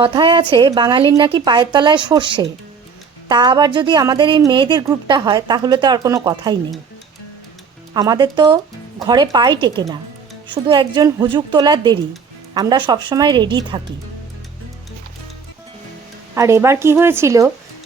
কথায় আছে, বাঙালির নাকি পায়ের তলায় সর্ষে। তা আবার যদি আমাদের এই মেয়েদের গ্রুপটা হয়, তাহলে তো আর কোনো কথাই নেই। আমাদের তো ঘরে পাই টেকে না, শুধু একজন হুজুক তোলার দেরি, আমরা সবসময় রেডি থাকি। আর এবার কি হয়েছিল,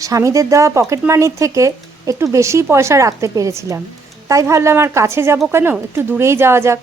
স্বামীদের দেওয়া পকেট মানির থেকে একটু বেশি পয়সা রাখতে পেরেছিলাম। তাই ভাবলাম, আর কাছে যাব কেন? একটু দূরেই যাওয়া যাক।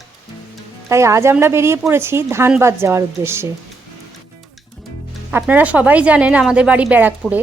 তাই আজ আমরা বেরিয়ে পড়েছি ধানবাদ যাওয়ার উদ্দেশ্যে। আপনারা সবাই জানেন আমাদের বাড়ি ব্যারাকপুরে।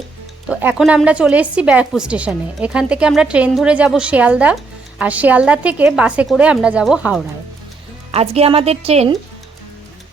তো এখন আমরা চলে এসেছি ব্যারাকপুর স্টেশনে। এখান থেকে আমরা ট্রেন ধরে যাব শিয়ালদা, আর শিয়ালদা থেকে বাসে করে আমরা যাব হাওড়ায়। আজকে আমাদের train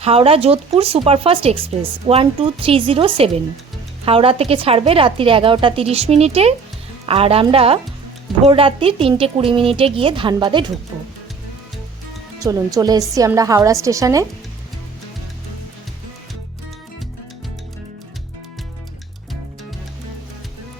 Howrah Jodhpur superfast express, one two three zero seven. Howrah থেকে ছাড়বে রাত্রির এগারোটা তিরিশ মিনিটে, আর আমরা ভোর রাত্রির তিনটে কুড়ি মিনিটে গিয়ে ধানবাদে ঢুকবো। চলুন, চলে এসেছি আমরা হাওড়া স্টেশনে।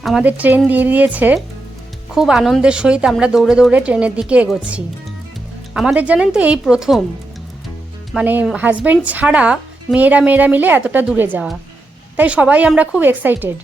আমাদের ট্রেন দিয়ে দিয়েছে। খুব আনন্দের সহিত আমরা দৌড়ে দৌড়ে ট্রেনের দিকে এগোচ্ছি। আমাদের জানেন তো এই প্রথম। মানে হাজব্যান্ড ছাড়া মেয়েরা মেয়েরা মিলে এতটা দূরে যাওয়া। তাই সবাই আমরা খুব এক্সাইটেড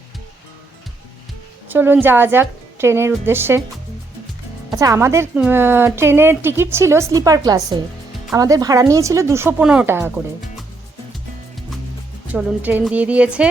চলুন যাওয়া যাক ট্রেনের উদ্দেশ্যে। আচ্ছা আমাদের ট্রেনের টিকিট ছিল স্লিপার ক্লাসে। আমাদের ভাড়া নিয়েছিল দুশো পনেরো টাকা করে। চলুন, ট্রেন দিয়ে দিয়েছে।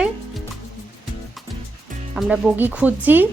আমরা বগি খুঁজছি,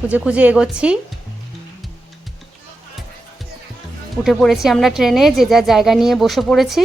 খুঁজে খুঁজে এগোচ্ছি। উঠে পড়েছি আমরা ট্রেনে, যে যার জায়গা নিয়ে বসে পড়েছি।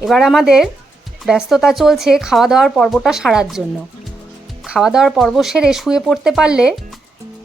এবার আমাদের ব্যস্ততা চলছে খাওয়া দাওয়ার পর্বটা সারার জন্য। খাওয়া দাওয়ার পর্ব সেরে শুয়ে পড়তে পারলে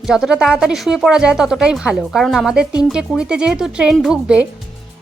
যতটা তাড়াতাড়ি শুয়ে পড়া যায় ততটাই ভালো। কারণ আমাদের তিনটে কুড়িতে যেহেতু ট্রেন ঢুকবে,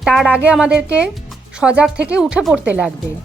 তার আগে আমাদেরকে সজাগ থেকে উঠে পড়তে লাগবে।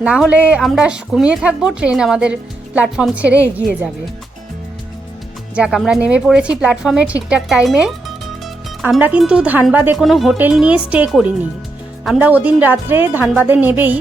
না হলে আমরা ঘুমিয়ে থাকব, ট্রেন আমাদের প্ল্যাটফর্ম ছেড়ে এগিয়ে যাবে। যাক, আমরা নেমে পড়েছি প্ল্যাটফর্মে ঠিকঠাক টাইমে আমরা কিন্তু ধানবাদে কোনো হোটেল নিয়ে স্টে করিনি। আমরা ওদিন রাত্রে ধানবাদে নেবেই।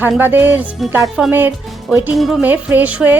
ধানবাদের প্ল্যাটফর্মের ওয়েটিং রুমে ফ্রেশ হয়ে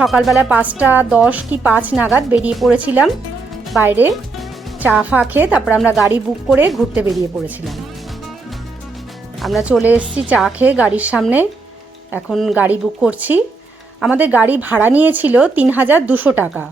সকালবেলা পাঁচটা দশ কি পাঁচ নাগাদ বেরিয়ে পড়েছিলাম। বাইরে চা ফা খেয়ে তারপর আমরা গাড়ি বুক করে ঘুরতে বেরিয়ে পড়েছিলাম। আমরা চলে এসেছি চা খেয়ে গাড়ির সামনে। এখন গাড়ি বুক করছি। আমাদের গাড়ি ভাড়া নিয়েছিল তিন হাজার দুশো টাকা।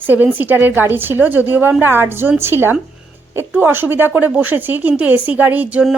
সেভেন সিটারের গাড়ি ছিল, যদিও বা আমরা আটজন ছিলাম। একটু অসুবিধা করে বসেছি, কিন্তু এসি গাড়ির জন্য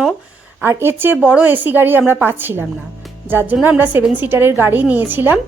আর এর চেয়ে বড় এসি গাড়ি আমরা পাচ্ছিলাম না। যার জন্য আমরা সেভেন সিটারের গাড়ি নিয়েছিলাম।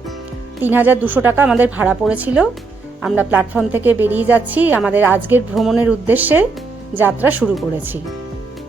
তিন হাজার দুশো টাকা আমাদের ভাড়া পড়েছিল। আমরা প্ল্যাটফর্ম থেকে বেরিয়ে যাচ্ছি আমাদের আজকের ভ্রমণের উদ্দেশ্যে। যাত্রা শুরু করেছি।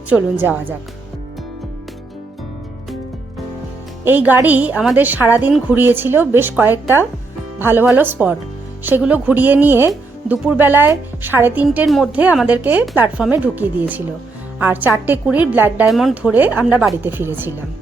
চলুন যাওয়া যাক। এই গাড়ি আমাদের সারাদিন ঘুরিয়েছিল বেশ কয়েকটা ভালো ভালো স্পট। সেগুলো ঘুরিয়ে নিয়ে দুপুরবেলায় সাড়ে তিনটের মধ্যে আমাদেরকে প্ল্যাটফর্মে ঢুকিয়ে দিয়েছিল। আর চারটে কুড়ির ব্ল্যাক ডায়মন্ড ধরে আমরা বাড়িতে ফিরেছিলাম।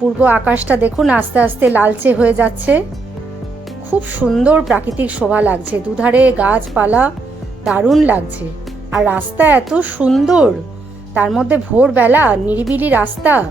পূর্ব আকাশটা দেখুন আস্তে আস্তে লালচে হয়ে যাচ্ছে। খুব সুন্দর প্রাকৃতিক শোভা লাগছে। দুধারে গাছপালা দারুণ লাগছে। আর রাস্তা এত সুন্দর। তার মধ্যে ভোরবেলা নিরিবিলি রাস্তা।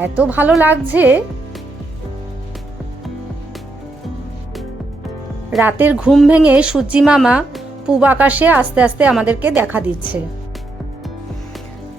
এত ভালো লাগছে। রাতের ঘুম ভেঙে সূর্যি মামা পূব আকাশে আস্তে আস্তে আমাদেরকে দেখা দিচ্ছে।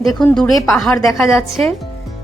দেখুন দূরে পাহাড় দেখা যাচ্ছে।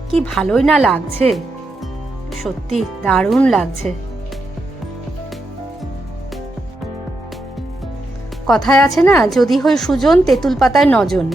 কি ভালোই না লাগছে। সত্যি দারুণ লাগছে। কথায় আছে না, যদি হই সুজন, তেঁতুল পাতায় নজন।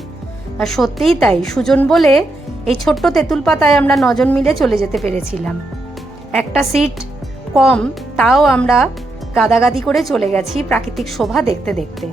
আর সত্যিই তাই, সুজন বলে এই ছোট্ট তেঁতুল পাতায় আমরা নজন মিলে চলে যেতে পেরেছিলাম। একটা সিট কম, তাও আমরা গাদাগাদি করে চলে গেছি প্রাকৃতিক শোভা দেখতে দেখতে।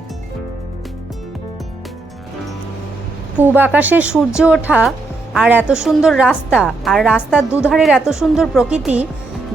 পূব আকাশে সূর্য ওঠা আর এত সুন্দর রাস্তা আর রাস্তার দুধারের এত সুন্দর প্রকৃতি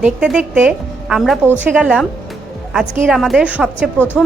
দেখতে দেখতে আমরা পৌঁছে গেলাম আজকের আমাদের সবচেয়ে প্রথম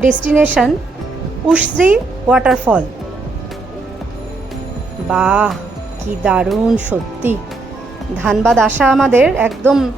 ডেস্টিনেশন উশ্রী ওয়াটারফল। বাহ! কি দারুণ, সত্যি। ধানবাদ আসা আমাদের একদম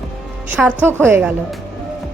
সার্থক হয়ে গেল।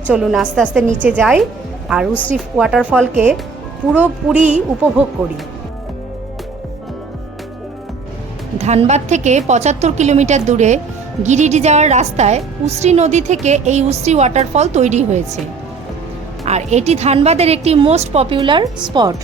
চলুন আস্তে আস্তে নিচে যাই আর উশ্রী ওয়াটারফলকে পুরোপুরি উপভোগ করি। ধানবাদ থেকে পঁচাত্তর কিলোমিটার দূরে গিরিডি যাওয়ার রাস্তায় উশ্রী নদী থেকে এই উশ্রী ওয়াটারফল তৈরি হয়েছে। আর এটি ধানবাদের একটি মোস্ট পপুলার স্পট।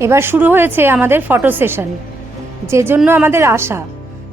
এবার শুরু হয়েছে আমাদের ফটো সেশন। যে জন্য আমাদের আশা।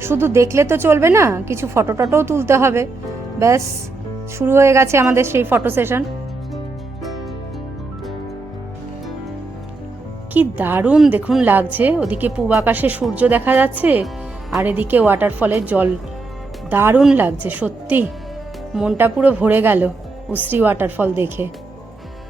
শুধু দেখলে তো চলবে না, কিছু ফটো টটোও তুলতে হবে। ব্যাস, শুরু হয়ে গেছে আমাদের সেই ফটো সেশন কি দারুণ দেখুন লাগছে। ওদিকে পূব আকাশে সূর্য দেখা যাচ্ছে, আর এদিকে ওয়াটারফলের জল। দারুণ লাগছে, সত্যি। মনটা পুরো ভরে গেল উশ্রী ওয়াটারফল দেখে।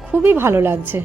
খুবই ভালো লাগছে।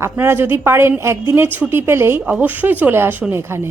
আপনারা যদি পারেন, একদিনের ছুটি পেলেই অবশ্যই চলে আসুন এখানে।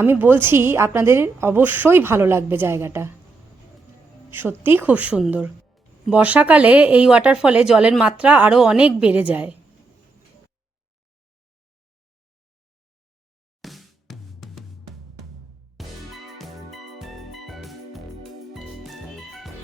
আমি বলছি, আপনাদের অবশ্যই ভালো লাগবে জায়গাটা। সত্যিই খুব সুন্দর। বর্ষাকালে এই ওয়াটারফলে জলের মাত্রা আরও অনেক বেড়ে যায়।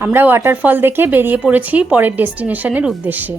আমরা ওয়াটারফল দেখে বেরিয়ে পড়েছি পরের ডেস্টিনেশনের উদ্দেশ্যে।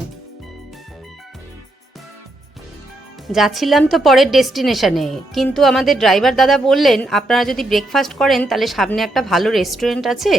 যাচ্ছিলাম তো পরের ডেস্টিনেশনে, কিন্তু আমাদের ড্রাইভার দাদা বললেন, আপনারা যদি ব্রেকফাস্ট করেন, তাহলে সামনে একটা ভালো রেস্টুরেন্ট আছে,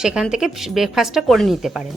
সেখান থেকে ব্রেকফাস্টটা করে নিতে পারেন।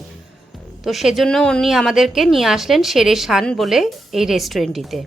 তো সেজন্য উনি আমাদেরকে নিয়ে আসলেন সেরে শান বলে এই রেস্টুরেন্টটিতে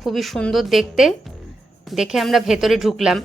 খুবই সুন্দর দেখতে। দেখে আমরা ভেতরে ঢুকলাম।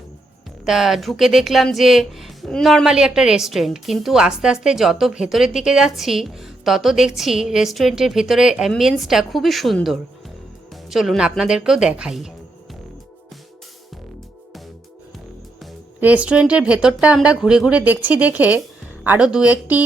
তা ঢুকে দেখলাম যে নর্মালি একটা রেস্টুরেন্ট কিন্তু আস্তে আস্তে যত ভেতরের দিকে যাচ্ছি, তত দেখছি রেস্টুরেন্টের ভেতরে অ্যাম্বিয়েন্সটা খুবই সুন্দর। চলুন আপনাদেরকেও দেখাই। রেস্টুরেন্টের ভেতরটা আমরা ঘুরে ঘুরে দেখছি দেখে আরও দু একটি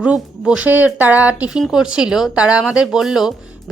গ্রুপ বসে তারা টিফিন করছিল, তারা আমাদের বলল,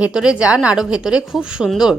ভেতরে যান আরও ভেতরে খুব সুন্দর।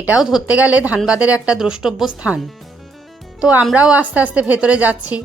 এটাও ধরতে গেলে ধানবাদের একটা দ্রষ্টব্য স্থান। তো আমরাও আস্তে আস্তে ভেতরে যাচ্ছি।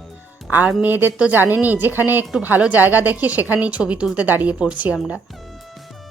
আর মেয়েদের তো জানেনি, যেখানে একটু ভালো জায়গা দেখি, সেখানেই ছবি তুলতে দাঁড়িয়ে পড়ছি আমরা।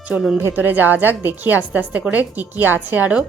চলুন ভেতরে যাওয়া যাক, দেখি আস্তে আস্তে করে কি কি আছে আরও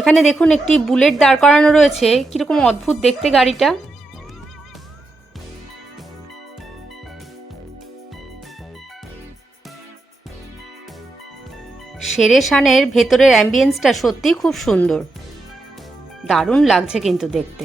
এখানে দেখুন, একটি বুলেট দাঁড় করানো রয়েছে। কীরকম অদ্ভুত দেখতে গাড়িটা। শেরে শানের ভেতরের অ্যাম্বিয়েন্সটা সত্যিই খুব সুন্দর। দারুণ লাগছে কিন্তু দেখতে।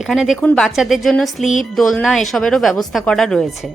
এখানে দেখুন, বাচ্চাদের জন্য স্লিপ, দোলনা, এসবেরও ব্যবস্থা করা রয়েছে।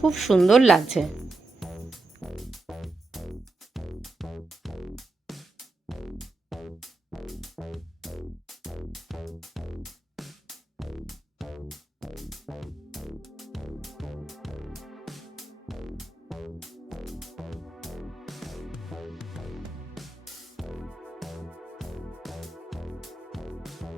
খুব সুন্দর লাগছে।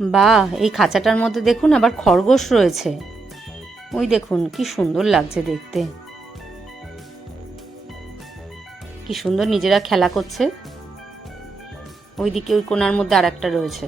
বাহ, এই খাঁচাটার মধ্যে দেখুন আবার খরগোশ রয়েছে। ওই দেখুন, কি সুন্দর লাগছে দেখতে। কি সুন্দর নিজেরা খেলা করছে। ওইদিকে ওই কোনার মধ্যে আর একটা রয়েছে।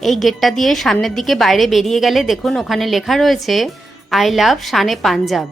এই গেটটা দিয়ে সামনের দিকে বাইরে বেরিয়ে গেলে দেখুন ওখানে লেখা রয়েছে, আই লাভ শানে পাঞ্জাব।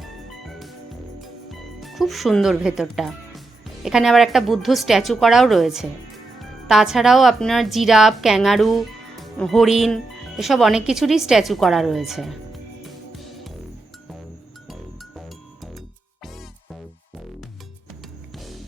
খুব সুন্দর ভেতরটা। এখানে আবার একটা বুদ্ধ স্ট্যাচু করাও রয়েছে। তাছাড়াও আপনার জিরাফ, ক্যাঙারু, হরিণ, এসব অনেক কিছুরই স্ট্যাচু করা রয়েছে।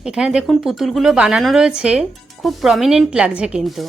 এখানে দেখুন পুতুলগুলো বানানো রয়েছে। খুব প্রমিনেন্ট লাগছে কিন্তু।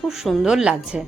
খুব সুন্দর লাগছে।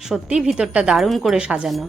সত্যিই ভিতরটা দারুণ করে সাজানো।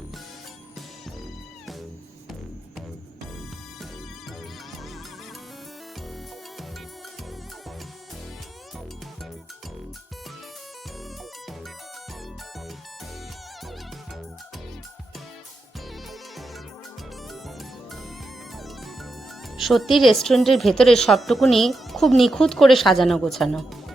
সত্যি রেস্টুরেন্টের ভেতরে সবটুকুনি খুব নিখুঁত করে সাজানো গোছানো।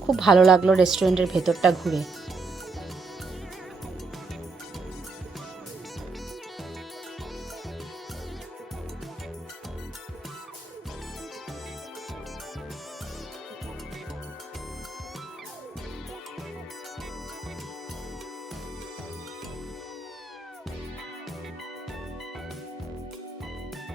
খুব ভালো লাগল রেস্টুরেন্টের ভেতরটা ঘুরে।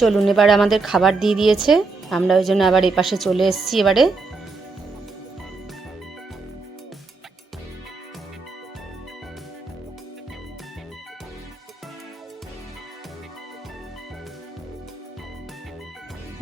চলুন, এবার আমাদের খাবার দিয়ে দিয়েছে। আমরা ওই জন্য আবার এপাশে চলে এসেছি এবারে।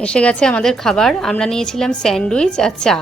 এসে গেছে আমাদের খাবার। আমরা নিয়েছিলাম স্যান্ডউইচ আর চা।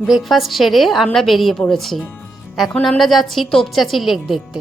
ব্রেকফাস্ট সেরে আমরা বেরিয়ে পড়েছি। এখন আমরা যাচ্ছি তোপচাচি লেক দেখতে।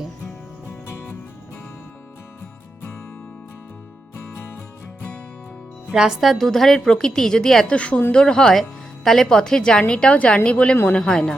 রাস্তার দুধারের প্রকৃতি যদি এত সুন্দর হয়, তাহলে পথের জার্নিটাও জার্নি বলে মনে হয় না।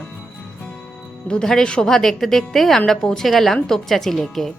দুধারের শোভা দেখতে দেখতে আমরা পৌঁছে গেলাম তোপচাচি লেকে।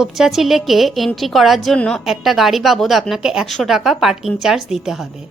তোপচাচি লেকে এন্ট্রি করার জন্য একটা গাড়ি বাবদ আপনাকে একশো টাকা পার্কিং চার্জ দিতে হবে।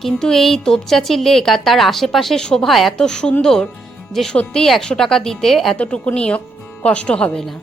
কিন্তু এই তোপচাচি লেক আর তার আশেপাশের শোভা এত সুন্দর যে সত্যিই একশো টাকা দিতে এতটুকুনিও কষ্ট হবে না।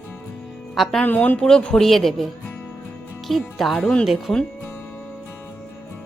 আপনার মন পুরো ভরিয়ে দেবে। কি দারুণ দেখুন।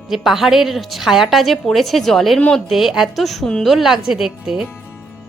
যে পাহাড়ের ছায়াটা যে পড়েছে জলের মধ্যে, এত সুন্দর লাগছে দেখতে।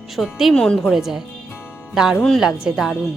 সত্যিই মন ভরে যায়। দারুণ লাগছে, দারুণ।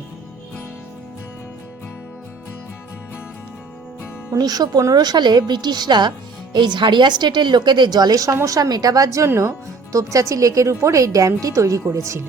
উনিশশো পনেরো সালে ব্রিটিশরা এই ঝাড়িয়া স্টেটের লোকেদের জলের সমস্যা মেটাবার জন্য তোপচাচি লেকের উপর এই ড্যামটি তৈরি করেছিল।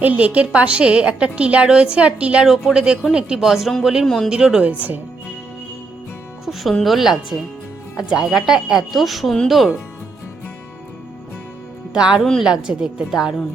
এই লেকের পাশে একটা টিলা রয়েছে, আর টিলার ওপরে দেখুন একটি বজরংবলির মন্দিরও রয়েছে। খুব সুন্দর লাগছে। আর জায়গাটা এত সুন্দর দারুণ লাগছে দেখতে, দারুণ।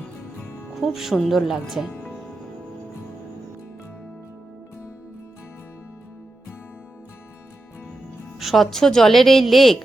খুব সুন্দর লাগছে। স্বচ্ছ জলের এই লেক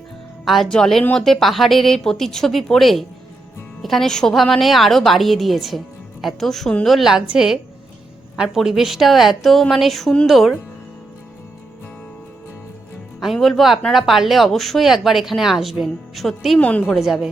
আর জলের মধ্যে পাহাড়ের এই প্রতিচ্ছবি পড়ে এখানে শোভা মানে আরও বাড়িয়ে দিয়েছে। এত সুন্দর লাগছে আর পরিবেশটাও এত মানে সুন্দর। আমি বলব আপনারা পারলে অবশ্যই একবার এখানে আসবেন। সত্যিই মন ভরে যাবে।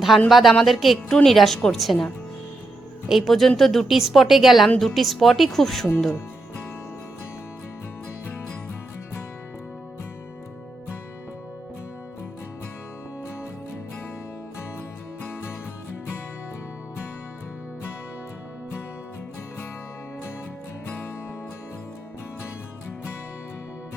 ধানবাদ আমাদেরকে একটু নিরাশ করছে না। এই পর্যন্ত দুটি স্পটে গেলাম, দুটি স্পটই খুব সুন্দর।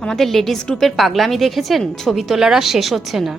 আমাদের লেডিস গ্রুপের পাগলামি দেখেছেন? ছবি তোলার আর শেষ হচ্ছে না।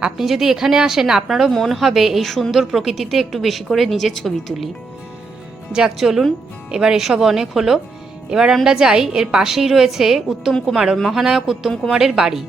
আপনি যদি এখানে আসেন, আপনারও মন হবে এই সুন্দর প্রকৃতিতে একটু বেশি করে নিজের ছবি তুলি। যাক, চলুন, এবার এসব অনেক হলো। এবার আমরা যাই, এর পাশেই রয়েছে উত্তম কুমার মহানায়ক উত্তম কুমারের বাড়ি।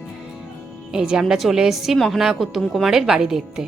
এই যে আমরা চলে এসেছি মহানায়ক উত্তম কুমারের বাড়ি দেখতে।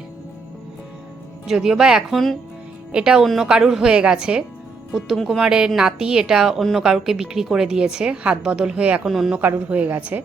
যদিও বা এখন এটা অন্য কারুর হয়ে গেছে উত্তম কুমারের নাতি এটা অন্য কারুকে বিক্রি করে দিয়েছে, হাত বদল হয়ে এখন অন্য কারুর হয়ে গেছে।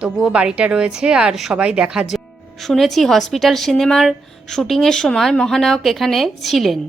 তবুও বাড়িটা রয়েছে আর সবাই দেখার জন্য শুনেছি হসপিটাল সিনেমার শুটিংয়ের সময় মহানায়ক এখানে ছিলেন।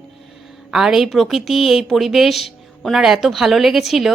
আর এই প্রকৃতি, এই পরিবেশ ওনার এত ভালো লেগেছিল,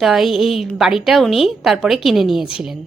তাই এই বাড়িটা উনি তারপরে কিনে নিয়েছিলেন।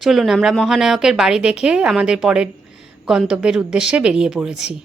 চলুন, আমরা মহানায়কের বাড়ি দেখে আমাদের পরের গন্তব্যের উদ্দেশ্যে বেরিয়ে পড়েছি।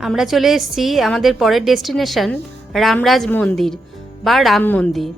আমরা চলে এসেছি আমাদের পরের ডেস্টিনেশন, রামরাজ মন্দির বা রাম মন্দির।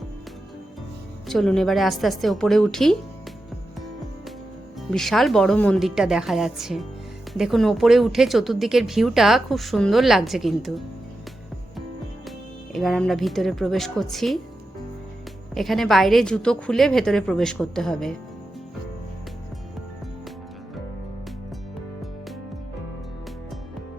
চলুন, এবারে আস্তে আস্তে ওপরে উঠি। বিশাল বড় মন্দিরটা দেখা যাচ্ছে। দেখুন, ওপরে উঠে চতুর্দিকের ভিউটা খুব সুন্দর লাগছে কিন্তু। এবার আমরা ভিতরে প্রবেশ করছি। এখানে বাইরে জুতো খুলে ভেতরে প্রবেশ করতে হবে।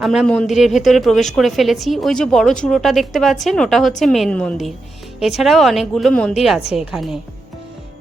আমরা মন্দিরের ভেতরে প্রবেশ করে ফেলেছি। ওই যে বড় চূড়োটা দেখতে পাচ্ছেন, ওটা হচ্ছে মেন মন্দির। এছাড়াও অনেকগুলো মন্দির আছে এখানে।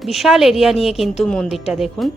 বিশাল এরিয়া নিয়ে কিন্তু মন্দিরটা দেখুন।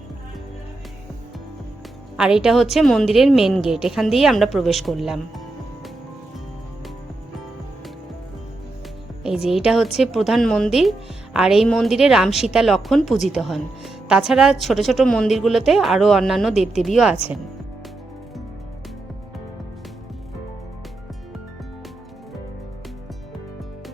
আর এটা হচ্ছে মন্দিরের মেন গেট এখান দিয়ে আমরা প্রবেশ করলাম। এই যে এটা হচ্ছে প্রধান মন্দির, আর এই মন্দিরে রাম সীতা লক্ষণ পূজিত হন। তাছাড়া ছোট ছোট মন্দিরগুলোতে আরও অন্যান্য দেবদেবীও আছেন।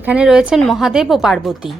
এখানে রয়েছেন মহাদেব ও পার্বতী।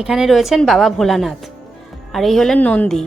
এখানে রয়েছেন বাবা ভোলানাথ। আর এই হলেন নন্দী।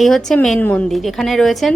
এই হচ্ছে মেন মন্দির। এখানে রয়েছেন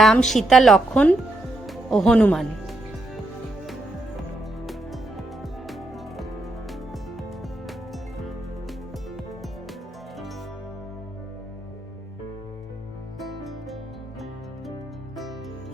রাম, সীতা, লক্ষণ ও হনুমান।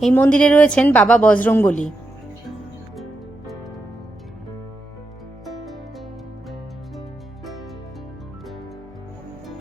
এই মন্দিরে রয়েছেন বাবা বজরঙ্গলী।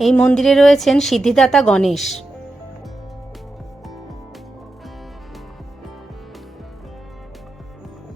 এই মন্দিরে রয়েছেন সিদ্ধিদাতা গণেশ।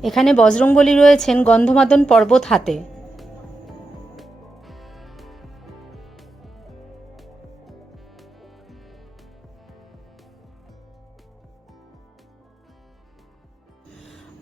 এখানে বজরংবলী রয়েছেন গন্ধমাদন পর্বত হাতে।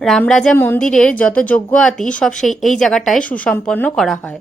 রামরাজা মন্দিরের যত যজ্ঞ আতি সব সেই, এই জায়গাটায় সুসম্পন্ন করা হয়।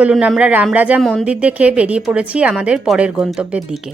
চলুন আমরা রামরাজা মন্দির দেখে বেরিয়ে পড়েছি আমাদের পরের গন্তব্যের দিকে।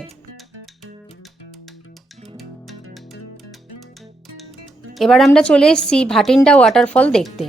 এবার আমরা চলে এসেছি ভাটিন্ডা ওয়াটারফল দেখতে।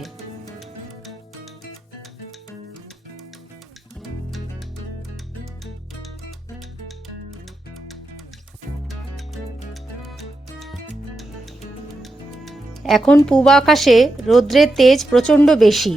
এখন পূব আকাশে রৌদ্রের তেজ প্রচণ্ড বেশি।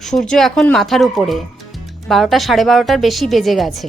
সূর্য এখন মাথার উপরে। বারোটা সাড়ে বারোটার বেশি বেজে গেছে।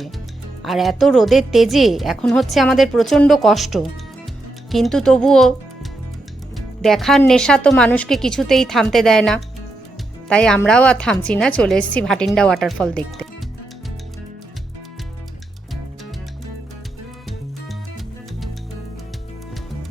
আর এত রোদের তেজে এখন হচ্ছে আমাদের প্রচণ্ড কষ্ট। কিন্তু তবুও দেখার নেশা তো মানুষকে কিছুতেই থামতে দেয় না। তাই আমরাও আর থামছি না, চলে এসেছি ভাটিন্ডা ওয়াটারফল দেখতে।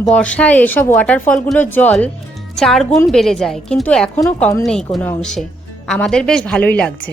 বর্ষায় এসব ওয়াটারফলগুলোর জল চার গুণ বেড়ে যায়, কিন্তু এখনও কম নেই কোনো অংশে। আমাদের বেশ ভালোই লাগছে।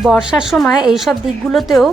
বর্ষার সময় এইসব দিকগুলোতেও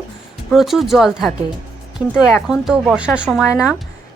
প্রচুর জল থাকে। কিন্তু এখন তো বর্ষার সময় না,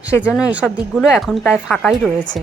সেজন্য এইসব দিকগুলো এখন প্রায় ফাঁকাই রয়েছে।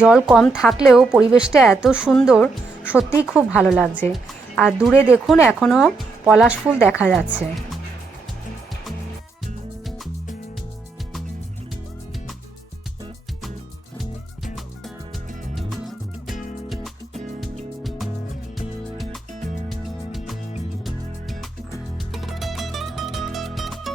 জল কম থাকলেও পরিবেশটা এত সুন্দর, সত্যিই খুব ভালো লাগছে। আর দূরে দেখুন, এখনও পলাশ ফুল দেখা যাচ্ছে।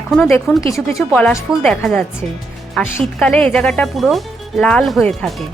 এখনও দেখুন কিছু কিছু পলাশ ফুল দেখা যাচ্ছে। আর শীতকালে এই জায়গাটা পুরো লাল হয়ে থাকে।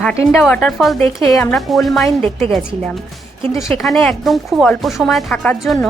ভাটিন্ডা ওয়াটারফল দেখে আমরা কোল মাইন দেখতে গেছিলাম। কিন্তু সেখানে একদম খুব অল্প সময় থাকার জন্য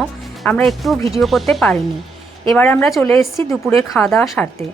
আমরা একটু ভিডিও করতে পারিনি। এবার আমরা চলে এসেছি দুপুরের খাওয়া দাওয়া সারতে।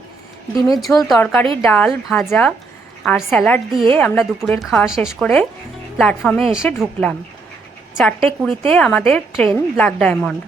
ডিমের ঝোল, তরকারি, ডাল, ভাজা আর স্যালাড দিয়ে আমরা দুপুরের খাওয়া শেষ করে প্ল্যাটফর্মে এসে ঢুকলাম। চারটে কুড়িতে আমাদের ট্রেন ব্ল্যাক ডায়মন্ড।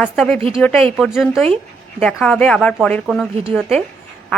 আজ তবে ভিডিওটা এই পর্যন্তই। দেখা হবে আবার পরের কোনো ভিডিওতে।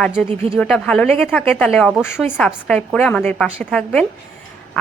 আর যদি ভিডিওটা ভালো লেগে থাকে, তাহলে অবশ্যই সাবস্ক্রাইব করে আমাদের পাশে থাকবেন।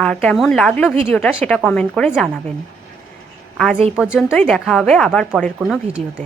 আর কেমন লাগল ভিডিওটা, সেটা কমেন্ট করে জানাবেন। আজ এই পর্যন্তই। দেখা হবে আবার পরের কোনো ভিডিওতে।